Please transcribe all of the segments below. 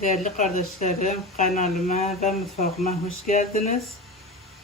Değerli kardeşlerim, kanalıma ve mutfağıma hoş geldiniz.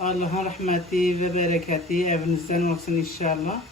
Allah'ın rahmeti ve bereketi evinizden olsun inşallah.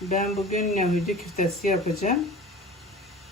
Ben bugün Yahudi küftesi yapacağım.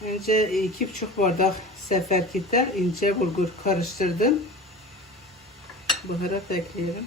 Önce iki buçuk bardak seferkiter ince bulgur karıştırdım. Baharat ekleyelim.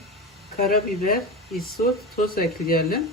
Karabiber, isot, toz ekleyelim.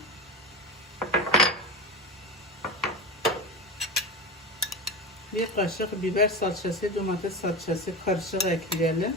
Bir kaşık biber salçası, domates salçası karışık ekleyelim.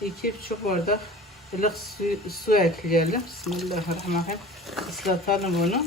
İki buçuk bardak ılık su, su ekleyelim. Bismillahirrahmanirrahim. Islatalım bunu.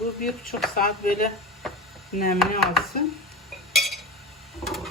Bu bir buçuk saat böyle nemli alsın.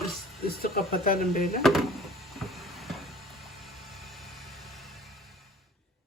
Üst, üstü kapatalım böyle.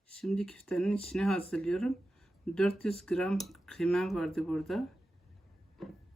Şimdi küftenin içine hazırlıyorum. 400 gram kıymam vardı burada.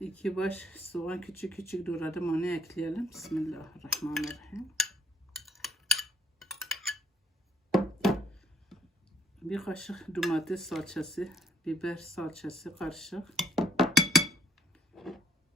İki baş soğan küçük küçük doğradım onu ekleyelim. Bismillahirrahmanirrahim. Bir kaşık domates salçası, biber salçası karışık.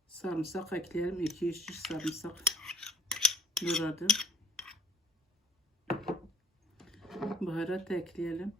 Sarımsak ekleyelim. 2-3 sarımsak doğradım. Baharat ekleyelim.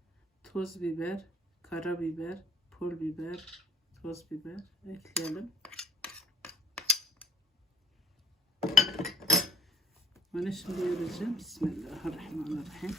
Toz biber, karabiber, pul biber, toz biber ekleyelim. Bunu şimdi yoracağım. Bismillahirrahmanirrahim.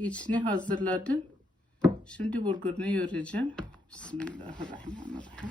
İçini hazırladım. Şimdi bulgurunu yoracağım. Bismillahirrahmanirrahim.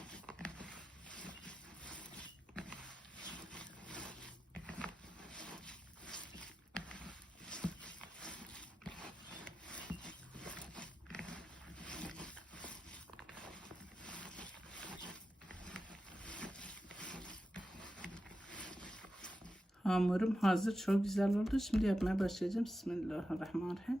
Hamurum hazır. Çok güzel oldu. Şimdi yapmaya başlayacağım. Bismillahirrahmanirrahim.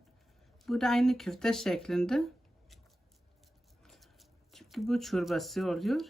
Bu da aynı köfte şeklinde. Çünkü bu çorbası oluyor.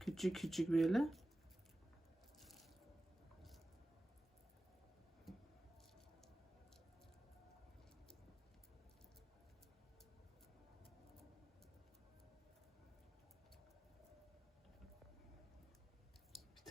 Küçük küçük böyle.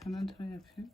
kanat yapayım.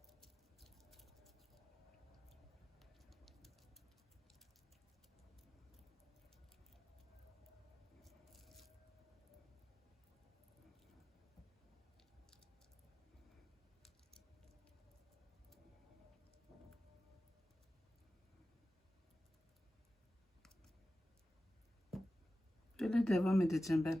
Böyle devam edeceğim ben.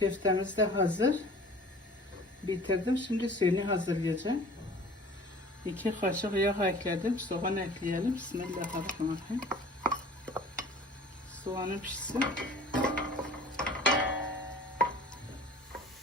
Köftemiz de hazır. Bitirdim. Şimdi suyunu hazırlayacağım. İki kaşık yağ ekledim. Soğan ekleyelim. Bismillahirrahmanirrahim. Soğanı pişsin.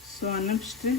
Soğanım pişti.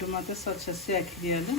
Domates salçası ekleyelim.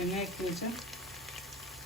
Suyunu ekleyeceğim.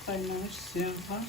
Kaynamış suyum var.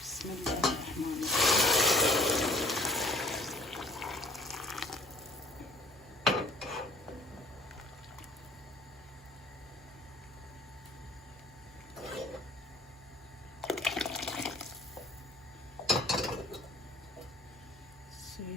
Bismillahirrahmanirrahim.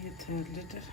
yeterlidir.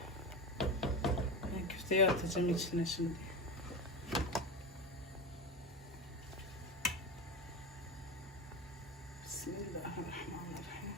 Ben köfteyi atacağım içine şimdi. Bismillahirrahmanirrahim.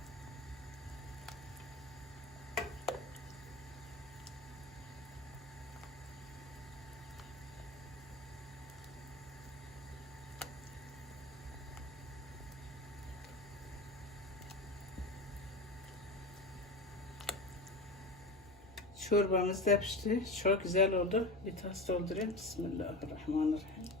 Çorbamız da pişti. Çok güzel oldu. Bir tas doldurayım. Bismillahirrahmanirrahim.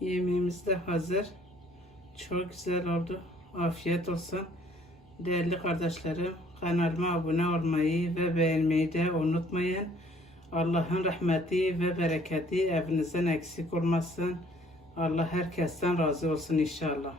Yemeğimiz de hazır. Çok güzel oldu. Afiyet olsun. Değerli kardeşlerim, kanalıma abone olmayı ve beğenmeyi de unutmayın. Allah'ın rahmeti ve bereketi evinizden eksik olmasın. Allah herkesten razı olsun inşallah.